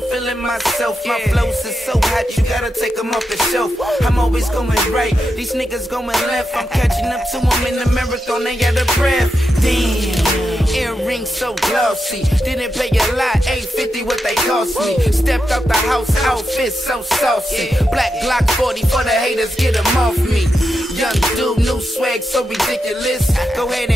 feeling myself. My flows is so hot, you gotta take them off the shelf. I'm always going right, these niggas going left. I'm catching up to them in the marathon, they got a breath. Damn, earrings so glossy. Didn't pay a lot, 850 what they cost me. Stepped out the house, outfit so saucy. Black Glock 40 for the haters, get them off me. Young dude, new swag so ridiculous.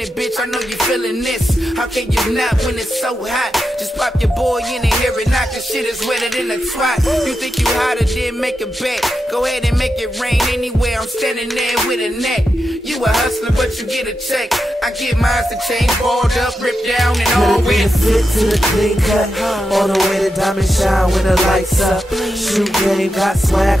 On it, bitch. I know you feeling this. How can you not when it's so hot? Just pop your boy in and hear it knock. The shit is wetter than a twat. You think you hotter, then make a bet. Go ahead and make it rain anywhere. I'm standing there with a net. You a hustler, but you get a check. I get mine to change, balled up, ripped down, and all Could it be the with. fit to the clean cut? All the way to diamond shine when the lights up. Shoot game, got swag,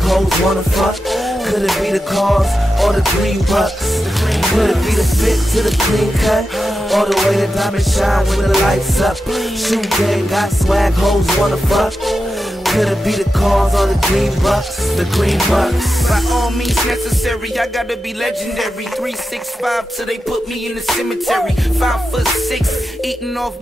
hoes wanna fuck. Could it be the cars or the green bucks? Could it be the fit to the clean cut? All the way the diamond shine when the lights up. Shoot game, got swag, hoes wanna fuck. Could it be the cars or the green bucks? The green bucks. By all means necessary, I gotta be legendary. 365 till they put me in the cemetery. Five foot six, eating off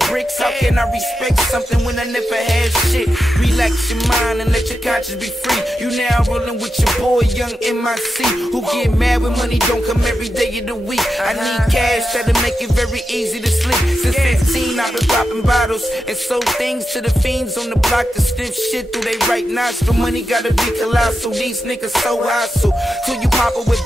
bricks. How can I respect something when I never had shit? Relax your mind and let your conscience be free. You now rolling with your boy, young MIC, who get mad when money don't come every day of the week. I need uh-huh. cash that'll make it very easy to sleep. Since 15, I've been popping bottles and sold things to the fiends on the block to sniff shit through they right nostril. Money gotta be colossal. These niggas so hostile. Till you pop it with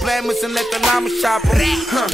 blammers and let the llama chop 'em. Huh.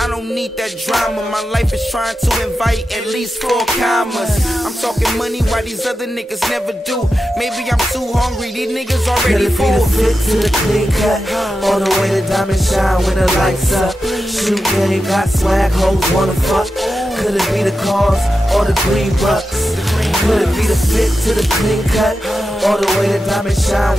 I don't need that drama. My life is trying to invite at least four commas. I'm talking money while these other niggas never do. Maybe I'm too hungry. These niggas already it be the full. fit to the clean cut? All the way to diamond shine when the lights up. Shoot game, got swag, hoes wanna fuck. Could it be the cars or the green bucks? Could it be the fit to the clean cut? All the way the diamond shine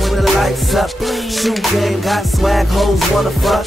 when the lights up. Shoot game, got swag, hoes wanna fuck.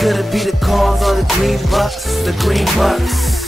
Could it be the cars or the green bucks? The green bucks.